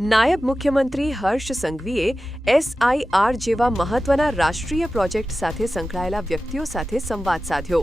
નાયબ મુખ્યમંત્રી હર્ષ સંઘવીએ એસઆઈઆર જેવા મહત્વના રાષ્ટ્રીય પ્રોજેક્ટ સાથે સંકળાયેલા વ્યક્તિઓ સાથે સંવાદ સાધ્યો.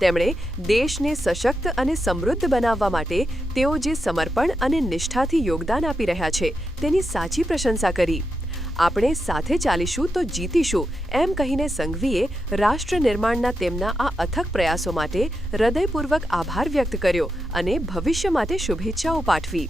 તેમણે દેશને સશક્ત અને સમૃદ્ધ બનાવવા માટે તેઓ જે સમર્પણ અને નિષ્ઠાથી યોગદાન આપી રહ્યા છે, તેની સાચી પ્રશંસા કરી. આપણે સાથે ચાલીશું તો જીતીશું, એમ કહીને સંઘવીએ રાષ્ટ્ર નિર્માણના તેમના આ અથક પ્રયાસો માટે હૃદયપૂર્વક આભાર વ્યક્ત કર્યો અને ભવિષ્ય માટે શુભેચ્છાઓ પાઠવી.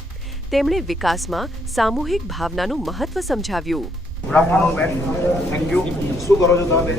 તેમણે વિકાસમાં સામૂહિક ભાવનાનું મહત્વ સમજાવ્યું. થેન્ક યુ શું કરો છો તમે?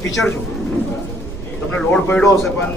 ટીચર છો. તમને લોડ પડ્યો હશે પણ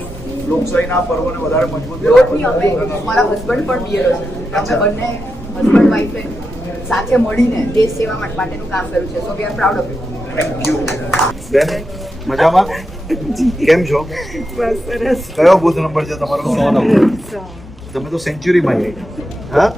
લોકશાહીના પર્વને વધારે મજબૂત રોડની અમે મારા હસબન્ડ પણ બીએલઓ છે. અમે બંને હસબન્ડ વાઈફે સાથે મળીને દેશ સેવા માટેનું કામ કર્યું છે. So we are proud of it thank you બેન મજામાં? કેમ છો? કયો બુથ નંબર છે તમારો? 100 નંબર તમે તો સેન્ચુરીમાં જઈ હા?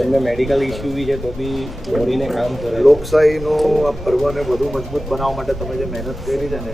એમને મેડિકલ ઇશ્યુ બી છે તો બી બોડીને કામ કરે. લોકશાહીનો આ પર્વને વધુ મજબૂત બનાવવા માટે તમે જે મહેનત કરી છે ને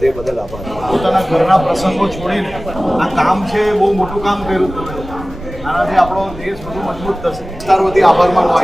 તે બદલ આભાર. પોતાના ઘરના પ્રસંગો છોડીને આ કામ છે બહુ મોટું કામ કર્યું તમે. આનાથી આપણો દેશ વધુ મજબૂત થશે. વિસ્તાર વતી આભાર માનવા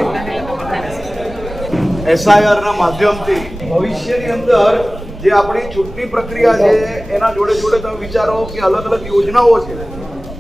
એસઆઈઆરના માધ્યમથી ભવિષ્યની અંદર જે આપણી ચૂંટણી પ્રક્રિયા છે એના જોડે જોડે તમે વિચારો કે અલગ અલગ યોજનાઓ છે.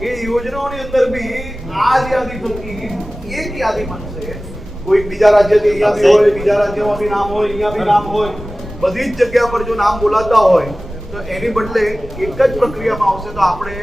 એ યોજનાઓની અંદર બી આ જ યાદી થકી એક યાદી બનશે કોઈ બીજા રાજ્યથી અહીંયા બી હોય બીજા રાજ્યમાં બી નામ હોય અહીંયા બી નામ હોય બધી જ જગ્યા પર જો નામ બોલાતા હોય તો એની બદલે એક જ પ્રક્રિયામાં આવશે તો આપણે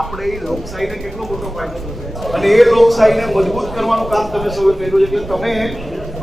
આપણે લોકશાહીને કેટલો મોટો ફાયદો થશે? અને એ લોકશાહીને મજબૂત કરવાનું કામ તમે સૌએ કર્યું છે. કે તમે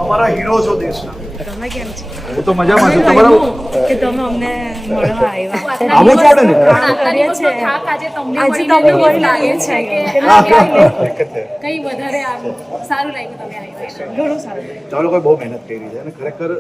અમારા હીરો છો દેશના. તમે કેમ છો? હું તો મજામાં છું. તમારા કે તમે અમને મળવા આવ્યા. આવો જ પડે ને. કરીએ છે આજે તમને મળી લાગે છે કે કઈ વધારે આમ સારું લાગ્યું તમે આવ્યા ઘણું સારું તમે લોકોએ બહુ મહેનત કરી છે. અને ખરેખર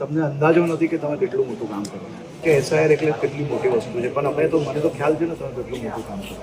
તમને અંદાજો નથી કે તમે કેટલું મોટું કામ કરો. કે એસઆઈઆર એટલે કેટલી મોટી વસ્તુ છે. પણ અમે તો મને તો ખ્યાલ છે ને તમે કેટલું મોટું કામ કરો.